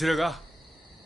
ちらが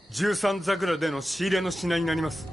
十三桜での仕入れの品になります。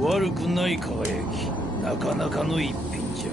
悪くない輝きなかなかの一品じ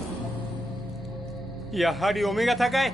ゃ。やはりお目が高い。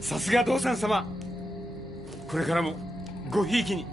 さすが道産様。これからもごひいきに。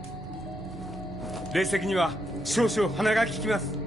霊石には少々鼻が利きます。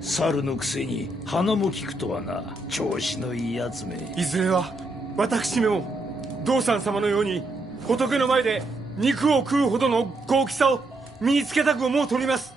猿のくせに鼻も利くとはな。調子のいいやつめ。いずれは私めも道産様のように仏の前で肉を食うほどの豪気さを身につけたく思うとります。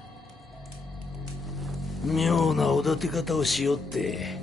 妙なおだて方をしよって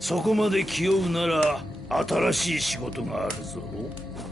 そこまで気負うなら新しい仕事があるぞ。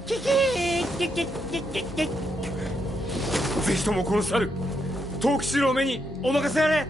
ぜひともこの猿藤吉郎目にお任せあれ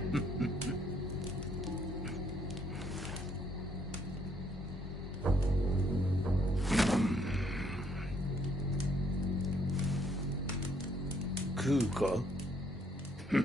食うか？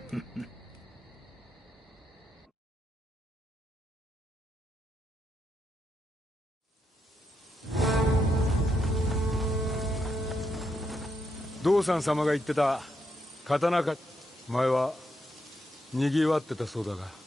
道産様が言ってた刀か前はにぎわってたそうだが。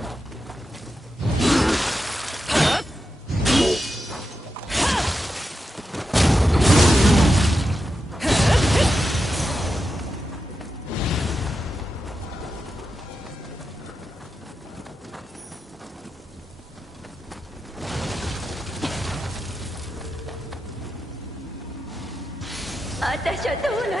私はどうな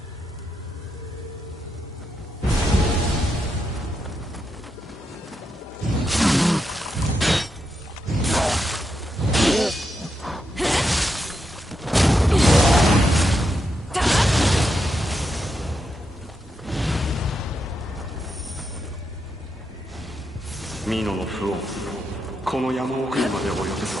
の山奥にまで及ぶぞ早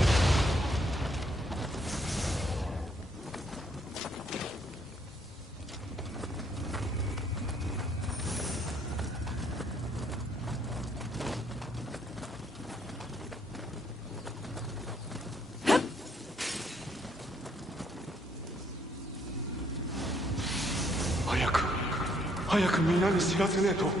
早く皆に知らせねえと。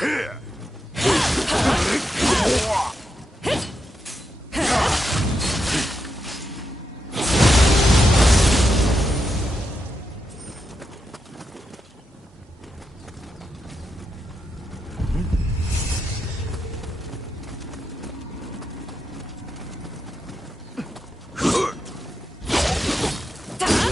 here!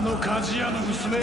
あの鍛冶屋の娘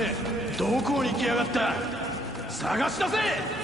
どこに行きやがった？探し出せ！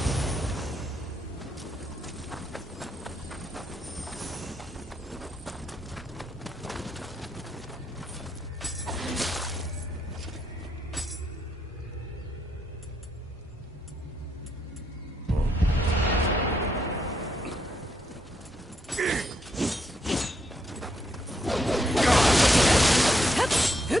Ha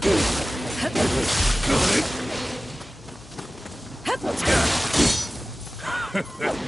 ha ha!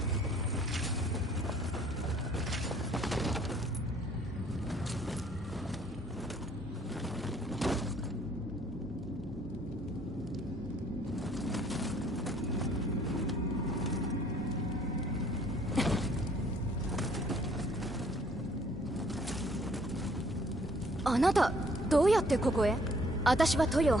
あなたどうやってここへ？私はトヨ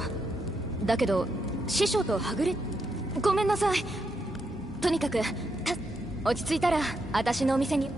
だけど師匠とはぐれごめんなさい。とにかく落ち着いたら私のお店に。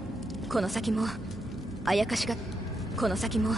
この先もあやかしがこの先も。